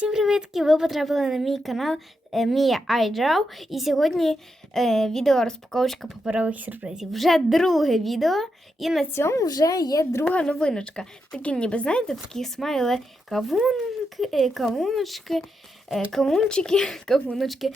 Всім привітки! Ви потрапили на мій канал е, Мія iDraw. І сьогодні е, відео розпаковочка паперових сюрпризів. Вже друге відео, і на цьому вже є друга новиночка. Такі, ніби знаєте, такі смайли кавунки, е, кавуночки, е, кавунчики, кавуночки.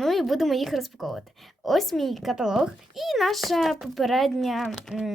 Ну і будемо їх розпаковувати. Ось мій каталог і наша попередня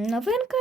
новинка.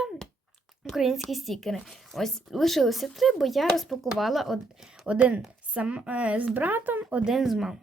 Українські стікери. Ось лишилося три, бо я розпакувала од- один сам, е, з братом, один з мамою.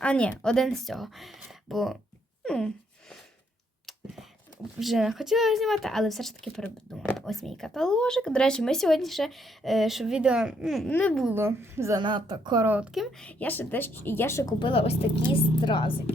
А ні, один з цього. Бо ну, вже не хотіла знімати, але все ж таки передумала. Ось мій каталожик. До речі, ми сьогодні ще, е, щоб відео ну, не було занадто коротким. Я ще, теж, я ще купила ось такі стразики.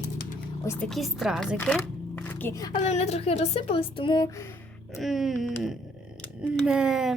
Ось такі стразики. Такі, але вони трохи розсипались, тому м, не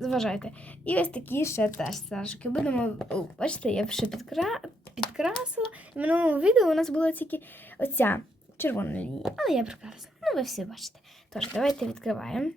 зважайте. І ось такі ще теж стражки. Будемо, о, бачите, я ще підкра... підкрасила. В минулому відео у нас була тільки оця червона лінія, але я прикрасила. Ну, ви всі бачите. Тож, давайте відкриваємо.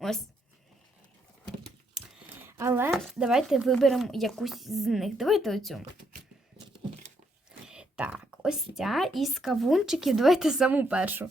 Ось. Але давайте виберемо якусь з них. Давайте оцю. Так, ось ця із кавунчиків. Давайте саму першу.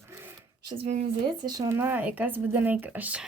Щось мені здається, що вона якась буде найкраща.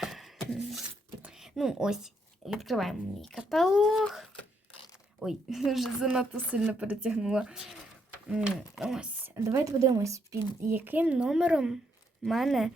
Ну, ось, відкриваємо мій каталог. Ой, вже занадто сильно перетягнула. Ось, давайте подивимось, під яким номером в мене.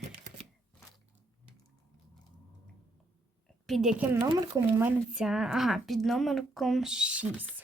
Під яким номерком у мене ця. Ага, під номерком 6.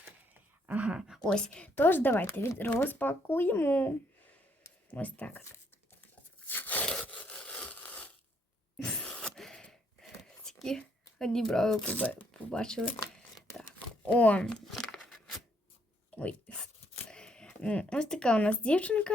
Ага, ось. Тож давайте розпакуємо. Ось так. Тільки одні поба- побачили. Так. О. Ой. Ось така у нас дівчинка.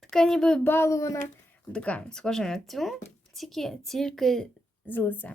Така ніби балована. Така схожа на цю, тільки, тільки з лицем.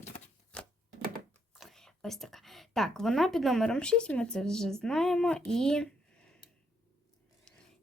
Ось така. Так, вона під номером 6, ми це вже знаємо. І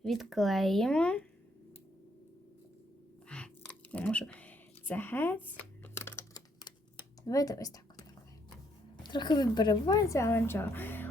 відклеїмо. Я можу це геть. Давайте ось так. Трохи вибривається, але нічого.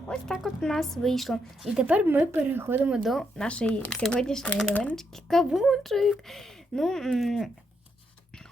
Ось так от у нас вийшло. І тепер ми переходимо до нашої сьогоднішньої новиночки кавунчик. Ну,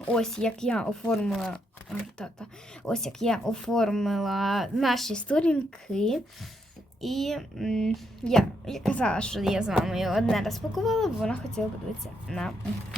ось як я оформила. Ось як я оформила наші сторінки. І я, я казала, що я з мамою одне розпакувала, бо вона хотіла подивитися на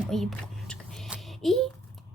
мої пакуночки. І,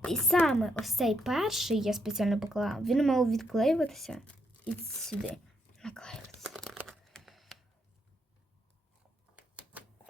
і саме ось цей перший я спеціально поклала, він мав відклеюватися і сюди наклеюватися.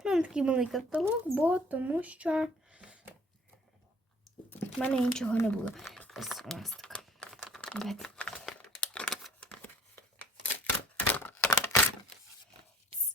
Ну, такий малий каталог, бо тому що в мене іншого не було. Ось у нас така.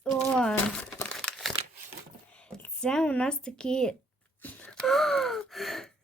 О, це у нас такі.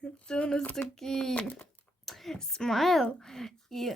Це у нас такий смайл і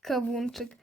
кавунчик.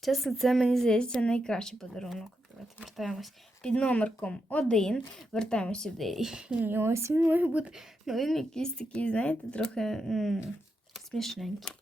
Чесно, це мені здається найкращий подарунок. Давайте вертаємось під номерком 1. Вертаємось сюди. І ось він має бути. Ну, він якийсь такий, знаєте, трохи м- смішненький.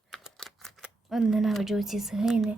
О, ненавиджу ці згини.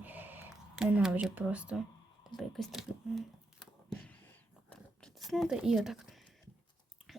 Ненавиджу просто. Тебе якось так. м, Притиснути і отак.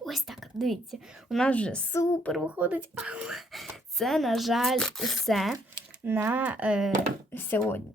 Ось так, дивіться. У нас вже супер виходить, це, на жаль, все на е, сьогодні.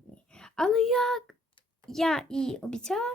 Але як я і обіцяла,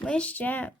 ми ще.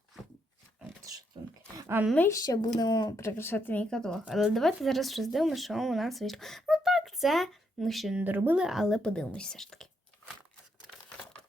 А ми ще будемо прикрашати мій каталог. Але давайте зараз щось дивимося, що у нас вийшло. Ну так, це ми ще не доробили, але подивимося все ж таки.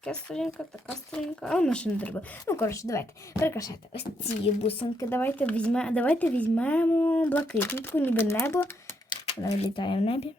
Така сторінка, така сторінка, а ми ще не доробили. Ну, коротше, давайте прикрашайте. Ось ці бусинки. Давайте візьмемо, давайте візьмемо блакитну, таку ніби небо. Вона літає в небі.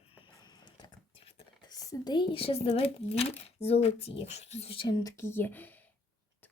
Так, давайте сюди. І ще давайте дві золоті, якщо тут, звичайно, такі є.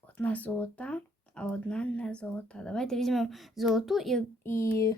Одна золота, а одна не золота. Давайте візьмемо золоту і, і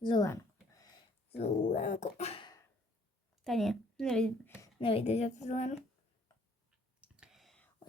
зелену. Зеленку. Та ні, не, вий- не вийде взяти зелену.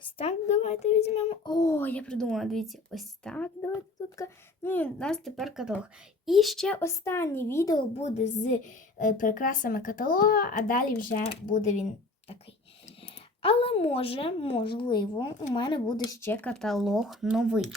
Ось так давайте візьмемо. О, я придумала, дивіться, ось так давайте тут. Ну і у нас тепер каталог. І ще останнє відео буде з е, прикрасами каталога, а далі вже буде він такий. Але може, можливо, у мене буде ще каталог новий.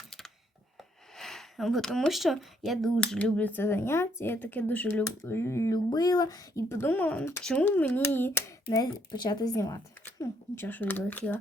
Бо тому що я дуже люблю це заняття, я таке дуже люб- любила і подумала, чому мені не почати знімати. Хм, нічого, що відлетіла.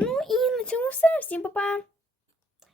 Ну і на цьому все. Всім па-па!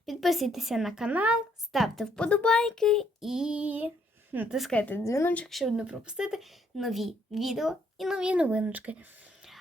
Підписуйтеся на канал, ставте вподобайки і натискайте дзвіночок, щоб не пропустити нові відео і нові новиночки.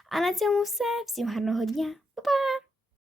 А на цьому все. Всім гарного дня. Па-па!